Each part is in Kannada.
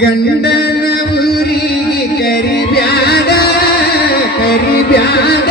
ಗಂಡನ ಊರಿಗೆ ಕರಿಬ್ಯಾಡ ಕರಿಬ್ಯಾಡ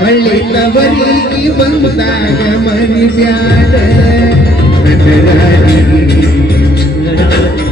ಹಳ್ಳಿ ತವರಿಗೆ ಬಂದಾಗ ಮರಿಬ್ಯಾಡ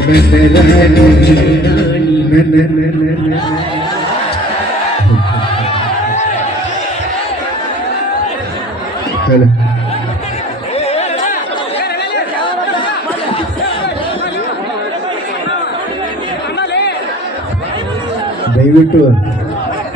ನನ್ನ ರಾಣಿ ನನ್ನ ರಾಣಿ ದಯವಿಟ್ಟು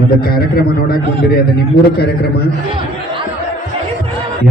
ಒಂದು ಕಾರ್ಯಕ್ರಮ ನೋಡಕ್ ಬಂದಿರಿ ಅದು ನಿಮ್ಮೂರ ಕಾರ್ಯಕ್ರಮ.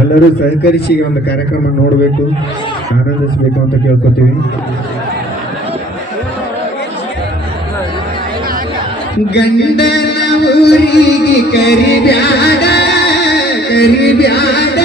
ಎಲ್ಲರೂ ಸಹಕರಿಸಿ ಒಂದು ಕಾರ್ಯಕ್ರಮ ನೋಡಬೇಕು ಆನಂದಿಸಬೇಕು ಅಂತ ಕೇಳ್ಕೊತೀವಿ. ಗಂಡನ ಊರಿಗೆ ಕರಿಬ್ಯಾಡ ಕರಿಬ್ಯಾಡ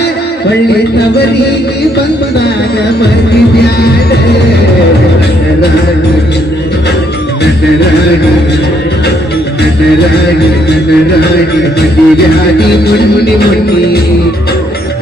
ತವರಿಗೆ ಬಂದಾಗ ಮರಿಬ್ಯಾಡ. நடராணி நடராணி மதிராணி முன்முடி முன்னி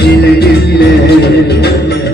நிலையில்ல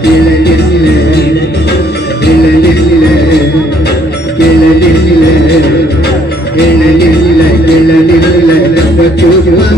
நிலையில்ல நிலையில்ல நிலையில்ல நிலையில்ல நிலையில்ல நம்ம சும்மா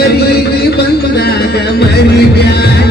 ತವರಿಗೆ ಬಂದಾಗ ಮರಿಬ್ಯಾಡ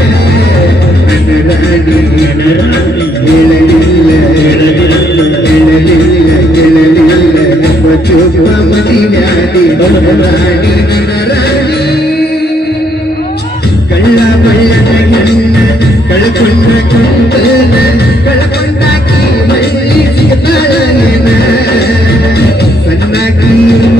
ರಾಣಿ ರಾಣಿ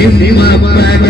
ನಿಮ್ಮ ಅಪ್ಪಗ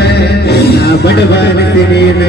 ನಾ ಬಡವಾನಿಸಿ ನೀನ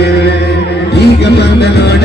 ಈಗ ಬಂದ ನೋಡ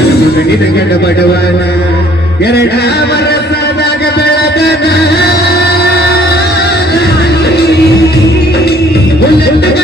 ನನ್ನ ನಿನಗಡ ಬಡವನ ಎರಡ ವರಸದಾಗ ಬೆಳದನ ಉಲ್ಲಂಘ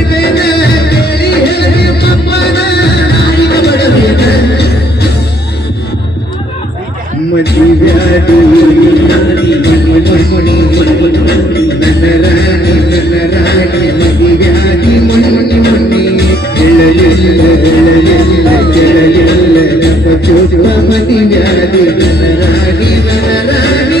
ನಮ್ಮ ಚೂಪ ಮದಿವ್ಯಾಡಿ ನನ್ನ ರಾಣಿ ನನ್ನ ರಾಣಿ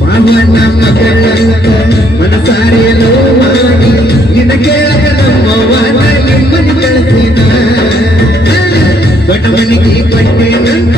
ಮಾವನ ಮಗಳಂತ ಮನಸಾರೆಯಲು ಮಾಡಿ ನಿನ್ನ ಕೇಳಕ ನಮ್ಮವ್ವನ ನಿಮ್ಮನ್ನು ಕಳಿಸಿದ ದೊಡ್ಡ ಮನೆಗೆ ಕೊಟ್ಟೆ ನಂತ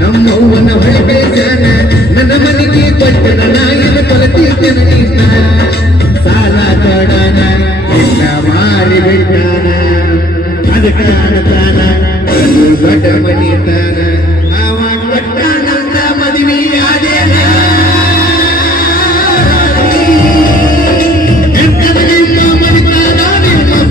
ನಮ್ಮವ್ವನ ಹೊಳೆ ಜನ ನನ್ನ ಮನೆಗೆ ಕೊಟ್ಟನ ನಾಯಿನ ಕೊಲತೀರ್ತಿನ ನಿನ್ನ ಸಾಲ ತೊಡನ ಎಲ್ಲ ಮಾರಿ ಬಿಟ್ಟಾನ ಅದಕ್ಕೆ ತಾನ ದೊಡ್ಡ ಮನೆ ತಾನ ಅವ ಕೊಟ್ಟಾನಂತ ಮದುವೆ ಆದೇನ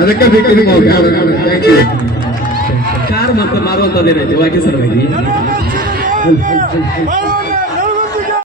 ಅದಕ್ಕೆ ಬೇಕು ಯು ಕಾರ್ ಮತ್ತೆ ಮಾರುವಂತ ಏನೈತಿ ವಾಕ್ಯ ಸಲುವಾಗಿ